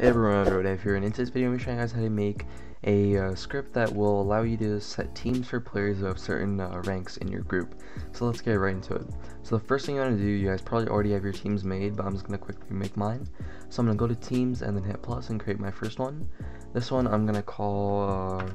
Hey everyone, RoDev here, and in today's video I'm showing you guys how to make a uh, script that will allow you to set teams for players of certain uh, ranks in your group. So let's get right into it. So the first thing you want to do, you guys probably already have your teams made, but I'm just going to quickly make mine. So I'm going to go to teams and then hit plus and create my first one. This one I'm going to call uh,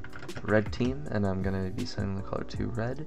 red team, and I'm going to be setting the color to red.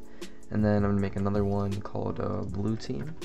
And then I'm going to make another one called uh, blue team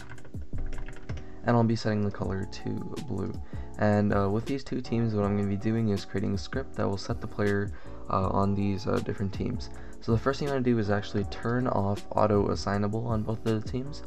and I'll be setting the color to blue. And uh, with these two teams, what I'm going to be doing is creating a script that will set the player uh, on these uh, different teams. So the first thing I'm going to do is actually turn off auto assignable on both of the teams.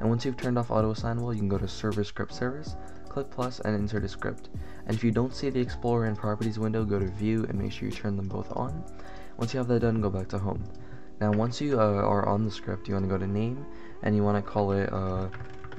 And once you've turned off auto assignable, you can go to server script service, click plus, and insert a script. And if you don't see the Explorer and Properties window, go to View and make sure you turn them both on. Once you have that done, go back to Home. Now once you uh, are on the script, you want to go to Name, and you want to call it uh,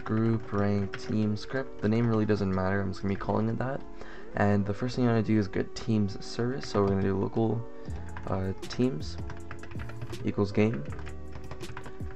group, rank, team, script. The name really doesn't matter, I'm just going to be calling it that. And the first thing you want to do is get teams service, so we're going to do local uh, teams equals game,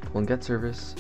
colon get service,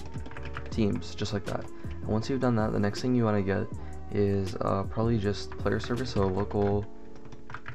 teams, just like that. And once you've done that, the next thing you want to get is uh, probably just player service, so local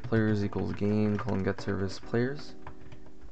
players equals game, colon get service players,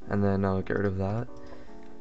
and then uh, get rid of that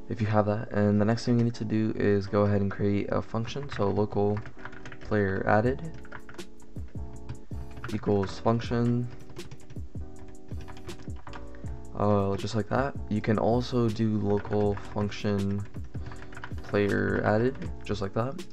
if you have that and the next thing you need to do is go ahead and create a function so local player added equals function uh, just like that you can also do local function player added just like that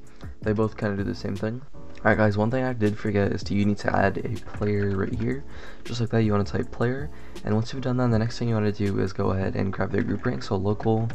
they both kind of do the same thing Alright guys, one thing I did forget is to you need to add a player right here. Just like that, you want to type player. And once you've done that, the next thing you want to do is go ahead and grab their group rank. So local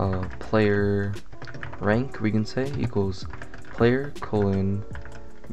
uh, player rank we can say equals player colon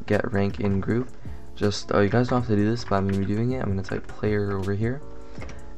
get rank in group. Just uh, you guys don't have to do this but I'm gonna be doing it. I'm gonna type player over here.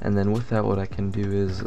And then with that what I can do is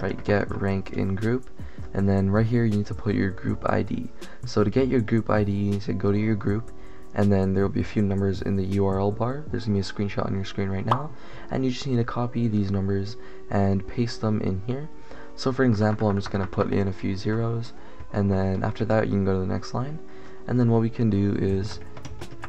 right get rank in group. And then right here you need to put your group ID so to get your group ID you need to go to your group. And then there will be a few numbers in the URL bar. There's gonna be a screenshot on your screen right now. And you just need to copy these numbers and paste them in here so for example, I'm just going to put in a few zeros, and then after that you can go to the next line. And then what we can do is,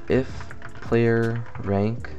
if player rank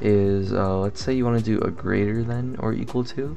is, uh, let's say you want to do a greater than or equal to,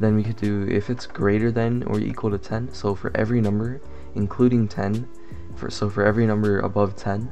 then we could do if it's greater than or equal to 10, so for every number, including 10, for, so for every number above 10,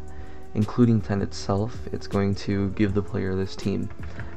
including 10 itself, it's going to give the player this team.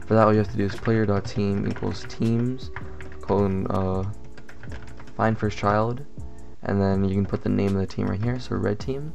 For that, all you have to do is player.team equals teams, colon, uh, find first child and then you can put the name of the team right here so red team.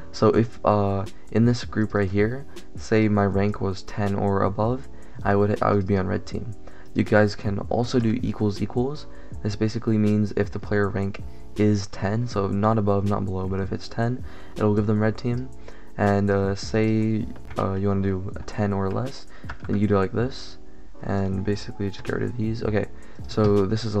So if uh, in this group right here say my rank was 10 or above I would I would be on red team. You guys can also do equals equals. This basically means if the player rank is 10 so not above not below but if it's 10 it'll give them red team. And uh, say uh, you want to do a 10 or less then you do like this and basically just get rid of these. Okay so this is a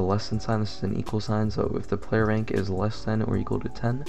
less than sign this is an equal sign. So if the player rank is less than or equal to 10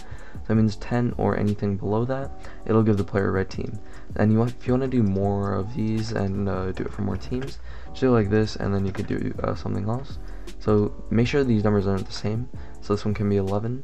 that means 10 or anything below that it'll give the player red team. And you want if you want to do more of these and uh, do it for more teams just do it like this and then you could do uh, something else. So make sure these numbers aren't the same. So this one can be 11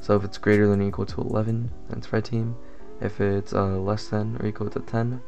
so if it's greater than or equal to 11 then it's red team. If it's uh, less than or equal to 10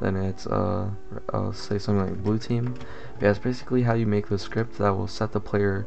then it's uh, uh, say something like blue team. yeah, it's basically how you make the script that will set the player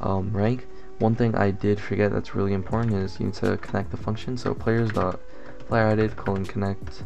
um, rank. One thing I did forget that's really important is you need to connect the function. So players dot player added colon connect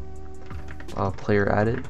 uh, player added,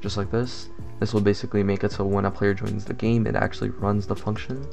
just like this. This will basically make it so when a player joins the game, it actually runs the function,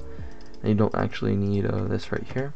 and you don't actually need uh, this right here.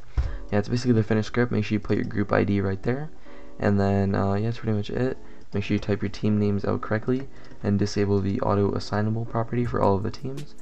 Yeah, it's basically the finished script. Make sure you put your group ID right there, and then uh, yeah, that's pretty much it. Make sure you type your team names out correctly and disable the auto assignable property for all of the teams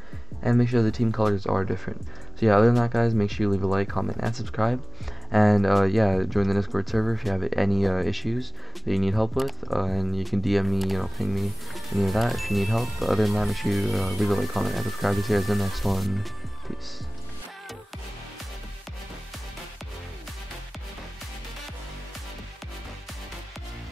and make sure the team colors are different. So yeah, other than that guys, make sure you leave a like, comment, and subscribe. And uh, yeah, join the Discord server if you have any uh, issues that you need help with. Uh, and you can DM me, you know, ping me, any of that if you need help. But other than that, make sure you uh, leave a like, comment, and subscribe see you guys in the next one. Peace.